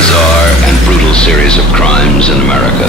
bizarre, and brutal series of crimes in America.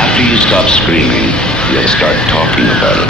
After you stop screaming, you'll start talking about it.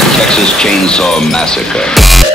The Texas Chainsaw Massacre.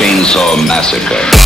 Chainsaw Massacre.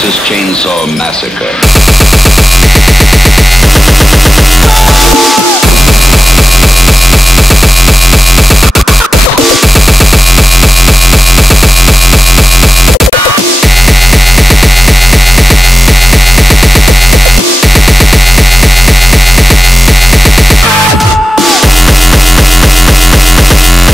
Texas Chainsaw Massacre.